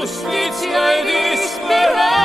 giustizia e di speranza